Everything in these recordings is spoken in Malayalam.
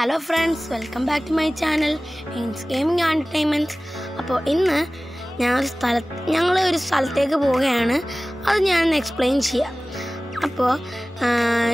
Hello friends welcome back to my channel means gaming entertainments അപ്പോൾ ഇന്ന് ഞാൻ ഒരു സ്ഥല ഞങ്ങൾ ഒരു സ്ഥലത്തേക്ക് പോവുകയാണ്. അത് ഞാൻ എക്സ്പ്ലെയിൻ ചെയ്യാം. അപ്പോൾ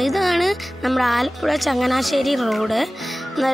ഇതാണ് നമ്മുടെ ആലപ്പുഴ ചങ്ങനാശ്ശേരി റോഡ്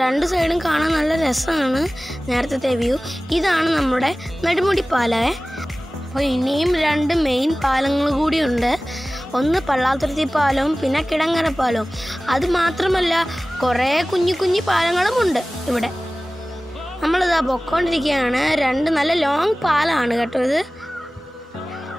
രണ്ട് സൈഡും കാണാൻ നല്ല രസമാണ്. നേരത്തെ വ്യൂ ഇതാണ് നമ്മുടെ നെടുമുടി പാലേ. അപ്പോൾ ഇനിയും രണ്ട് മെയിൻ പാലങ്ങൾ കൂടിയുണ്ട് ഒന്ന് പള്ളാത്തുരുത്തി പാലവും പിന്നെ കിടങ്ങര പാലവും അത് മാത്രമല്ല കുറേ കുഞ്ഞു കുഞ്ഞു പാലങ്ങളും ഉണ്ട് ഇവിടെ. നമ്മളിതാ പൊക്കോണ്ടിരിക്കുകയാണ് രണ്ട് നല്ല ലോങ് പാലമാണ് കേട്ടോ ഇത്.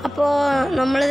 അപ്പോൾ നമ്മൾ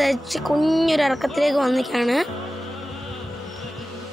കുഞ്ഞൊരു ഇറക്കത്തിലേക്ക് വന്നിക്കാണ്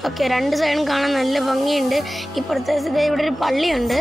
ഓക്കെ രണ്ട് സൈഡും കാണാൻ നല്ല ഭംഗിയുണ്ട്. ഇപ്പുറത്തെ ഇവിടെ ഒരു പള്ളിയുണ്ട്.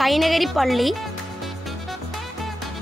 കൈനകരി പള്ളി.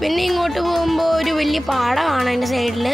പിന്നെ ഇങ്ങോട്ട് പോകുമ്പോൾ ഒരു വലിയ പാടമാണ് അതിന്റെ സൈഡിൽ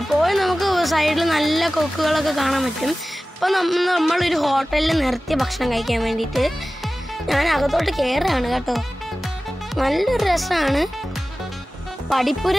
എപ്പോഴും നമുക്ക് സൈഡിൽ നല്ല കൊക്കുകളൊക്കെ കാണാൻ പറ്റും. ഇപ്പോൾ നമ്മൾ നമ്മളൊരു ഹോട്ടലിൽ നിർത്തിയ ഭക്ഷണം കഴിക്കാൻ വേണ്ടിയിട്ട് ഞാൻ അകത്തോട്ട് കയറുകയാണ് കേട്ടോ. നല്ലൊരു രസമാണ് പഠിപ്പുര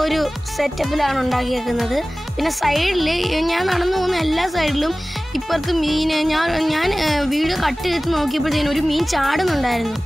ഒരു സെറ്റപ്പിലാണ് ഉണ്ടാക്കിയേക്കുന്നത്. പിന്നെ സൈഡിൽ ഞാൻ നടന്നു പോകുന്ന എല്ലാ സൈഡിലും ഇപ്പുറത്ത് മീൻ ഞാൻ ഞാൻ വീഡിയോ കട്ട് ചെയ്ത് നോക്കിയപ്പോഴത്തേനും ഒരു മീൻ ചാടുന്നുണ്ടായിരുന്നു.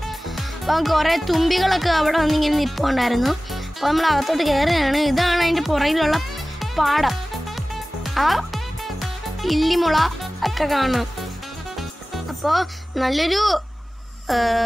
അപ്പം കുറേ തുമ്പികളൊക്കെ അവിടെ വന്നിങ്ങനെ നിൽപ്പുണ്ടായിരുന്നു അപ്പോൾ നമ്മൾ അകത്തോട്ട് കയറുകയാണ്. ഇതാണ് അതിന്റെ പുറയിലുള്ള പാടം. ആ ഇല്ലിമുള ഒക്കെ കാണാം. അപ്പോൾ നല്ലൊരു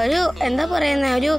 ഒരു എന്താ പറയുന്ന ഒരു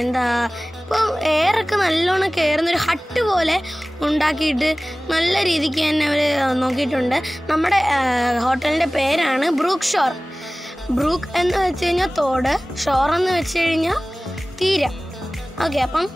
എന്താ ഇപ്പോൾ എയറൊക്കെ നല്ലോണം കയറുന്ന ഒരു ഹട്ട് പോലെ ഉണ്ടാക്കിയിട്ട് നല്ല രീതിക്ക് തന്നെ അവർ നോക്കിയിട്ടുണ്ട്. നമ്മുടെ ഹോട്ടലിന്റെ പേരാണ് ബ്രൂക്ക് ഷോർ. ബ്രൂക്ക് എന്ന് വെച്ച് കഴിഞ്ഞാൽ തോട് ഷോർ എന്ന് വെച്ച് കഴിഞ്ഞാൽ തീര. ഓക്കെ അപ്പം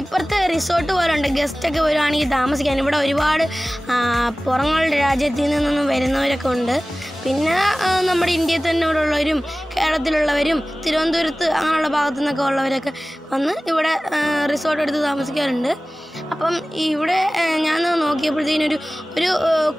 ഇപ്പുറത്തെ റിസോർട്ട് പോലെ ഉണ്ട്. ഗസ്റ്റൊക്കെ വരുവാണെങ്കിൽ താമസിക്കാൻ. ഇവിടെ ഒരുപാട് പുറങ്ങളുടെ രാജ്യത്തിൽ നിന്നൊന്നും വരുന്നവരൊക്കെ ഉണ്ട്. പിന്നെ നമ്മുടെ ഇന്ത്യയിൽ തന്നെ ഉള്ളവരും കേരളത്തിലുള്ളവരും തിരുവനന്തപുരത്ത് അങ്ങനെയുള്ള ഭാഗത്തു നിന്നൊക്കെ ഉള്ളവരൊക്കെ വന്ന് ഇവിടെ റിസോർട്ട് എടുത്ത് താമസിക്കാറുണ്ട്. അപ്പം ഇവിടെ ഞാൻ നോക്കിയപ്പോഴത്തേനും ഒരു ഒരു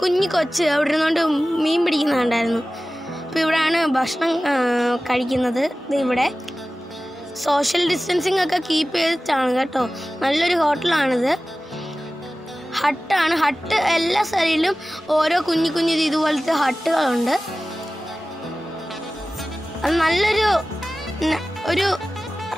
കുഞ്ഞു കൊച്ച് അവിടെ ഇരുന്നുകൊണ്ട് മീൻ പിടിക്കുന്നുണ്ടായിരുന്നു. അപ്പോൾ ഇവിടെയാണ് ഭക്ഷണം കഴിക്കുന്നത്. ഇവിടെ. സോഷ്യൽ ഡിസ്റ്റൻസിങ് ഒക്കെ കീപ്പ് ചെയ്തിട്ടാണ് കേട്ടോ. നല്ലൊരു ഹോട്ടലാണിത്. ഹട്ടാണ് ഹട്ട് എല്ലാ സൈഡിലും ഓരോ കുഞ്ഞു കുഞ്ഞു ഇതുപോലത്തെ ഹട്ടുകളുണ്ട്. അത് നല്ലൊരു ഒരു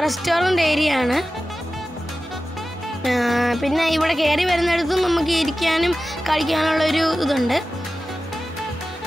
റെസ്റ്റോറന്റ് ഏരിയ ആണ്. പിന്നെ ഇവിടെ കയറി വരുന്നിടത്തും നമുക്ക് ഇരിക്കാനും കഴിക്കാനുള്ള ഒരു ഇതുണ്ട്.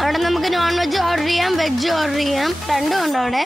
അവിടെ നമുക്ക് നോൺ വെജ് ഓർഡർ ചെയ്യാം വെജ് ഓർഡർ ചെയ്യാം. രണ്ടും ഉണ്ട് അവിടെ.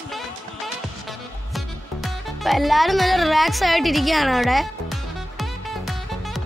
അപ്പൊ എല്ലാവരും നല്ല റിലാക്സ് ആയിട്ടിരിക്കുകയാണ് അവിടെ.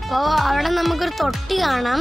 അപ്പോൾ അവിടെ നമുക്കൊരു തൊട്ടി കാണാം.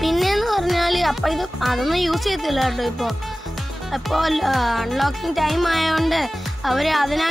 പിന്നെന്ന് പറഞ്ഞാൽ അപ്പോൾ ഇത് അതൊന്നും യൂസ് ചെയ്യത്തില്ല കേട്ടോ ഇപ്പോൾ അപ്പോൾ അൺലോക്കിംഗ് ടൈം ആയതുകൊണ്ട് അവർ അതിനാ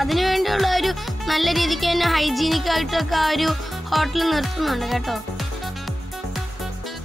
അതിനു വേണ്ടിയുള്ള ഒരു നല്ല രീതിക്ക് തന്നെ ഹൈജീനിക് ആയിട്ടൊക്കെ ആ ഒരു ഹോട്ടൽ നിർത്തുന്നുണ്ട് കേട്ടോ.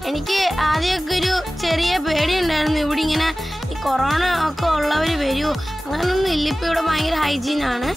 എനിക്ക് ആദ്യമൊക്കെ ഒരു കൊറോണ ഒക്കെ ഉള്ളവർ വരുമോ അങ്ങനൊന്നും ഇല്ല. ഇപ്പോൾ ഇവിടെ ഭയങ്കര ഹൈജീനാണ്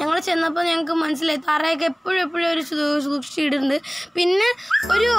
ഞങ്ങൾ ചെന്നപ്പോൾ ഞങ്ങൾക്ക് മനസ്സിലായി. തറയൊക്കെ എപ്പോഴും എപ്പോഴും ഒരു സൂക്ഷിച്ചിടുന്നുണ്ട് പിന്നെ ഒരു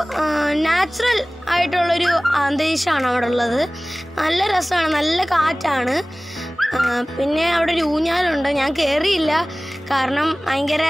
നാച്ചുറൽ ആയിട്ടുള്ളൊരു അന്തരീക്ഷമാണ് അവിടെ ഉള്ളത്. നല്ല രസമാണ്. നല്ല കാറ്റാണ്. പിന്നെ അവിടെ ഒരു ഊഞ്ഞാലുണ്ട്. ഞാൻ കയറിയില്ല കാരണം ഭയങ്കര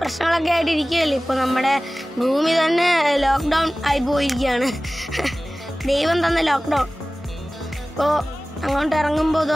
പ്രശ്നങ്ങളൊക്കെ ആയിട്ട് ഇരിക്കുകയല്ലേ. ഇപ്പോൾ നമ്മുടെ ഭൂമി തന്നെ ലോക്ക്ഡൗൺ ആയി പോയിരിക്കുകയാണ്. ദൈവം തന്ന ലോക്ക്ഡൗൺ അപ്പോൾ അങ്ങോട്ട് ഇറങ്ങുമ്പോൾ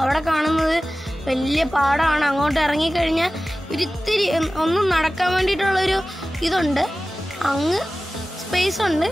അവിടെ കാണുന്നത് വലിയ പാടമാണ് അങ്ങോട്ട് ഇറങ്ങിക്കഴിഞ്ഞാൽ ഒരിത്തിരി ഒന്ന് ഒന്നും നടക്കാൻ വേണ്ടിയിട്ടുള്ളൊരു ഇതുണ്ട്. അങ്ങ് സ്പേസ് ഉണ്ട്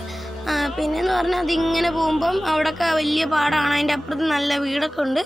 പിന്നെയെന്ന് പറഞ്ഞാൽ അതിങ്ങനെ പോകുമ്പം അവിടെയൊക്കെ വലിയ പാടമാണ് അതിന്റെ അപ്പുറത്ത് നല്ല വീടൊക്കെ ഉണ്ട്.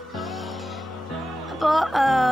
അപ്പോൾ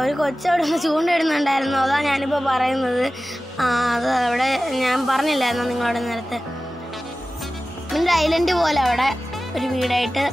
ഒരു കൊച്ചവിടെ നിന്ന് ചൂണ്ടയിടുന്നുണ്ടായിരുന്നു. അതാ ഞാനിപ്പോൾ പറയുന്നത്. അത് അവിടെ ഞാൻ പറഞ്ഞില്ലായിരുന്നു നിങ്ങളോട് നേരത്തെ? ഒരു ഐലൻഡ് പോലെ അവിടെ ഒരു വീടായിട്ട്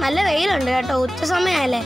നല്ല വെയിലുണ്ട് കേട്ടോ ഉച്ച സമയമല്ലേ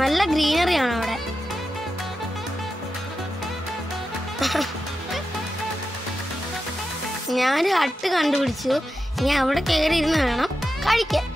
നല്ല ഗ്രീനറിയാണ് അവിടെ. ഞാനൊരു ഹട്ട് കണ്ടുപിടിച്ചു. ഇനി അവിടെ കയറി ഇരുന്ന് വേണം കഴിക്കാൻ.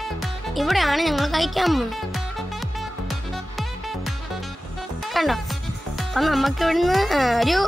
ഇവിടെയാണ് ഞങ്ങൾ കഴിക്കാൻ പോകുന്നത്. കണ്ടോ? അപ്പം നമുക്ക് ഇവിടുന്ന് ഒരു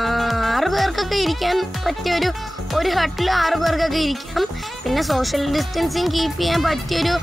ആറ് പേർക്കൊക്കെ ഇരിക്കാൻ പറ്റിയ ഒരു ഒരു ഹട്ടിൽ ആറ് പേർക്കൊക്കെ ഇരിക്കാം. പിന്നെ സോഷ്യൽ ഡിസ്റ്റൻസിങ് കീപ്പ് ചെയ്യാൻ പറ്റിയൊരു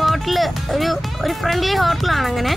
ഹോട്ടൽ ഒരു ഒരു ഫ്രണ്ട്ലി ഹോട്ടലാണ് അങ്ങനെ.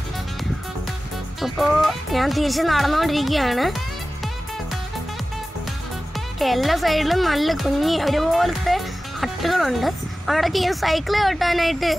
അപ്പോൾ ഞാൻ തിരിച്ച് നടന്നുകൊണ്ടിരിക്കുകയാണ് എല്ലാ സൈഡിലും നല്ല കുഞ്ഞി ഒരുപോലത്തെ ഹട്ടുകളുണ്ട്. അവിടേക്ക് ഇങ്ങനെ സൈക്കിൾ കെട്ടാനായിട്ട്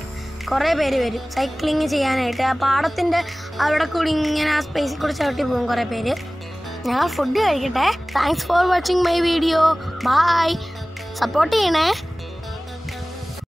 കുറേ പേര് വരും. സൈക്ലിങ് ചെയ്യാനായിട്ട്. ആ പാടത്തിന്റെ അവിടെ കൂടി ഇങ്ങനെ ആ സ്പേസിൽ കൂടി ചവിട്ടി പോകും കുറേ പേര്. ഞാൻ ഫുഡ് കഴിക്കട്ടെ. Thanks for watching my video bye support ചെയ്യണേ.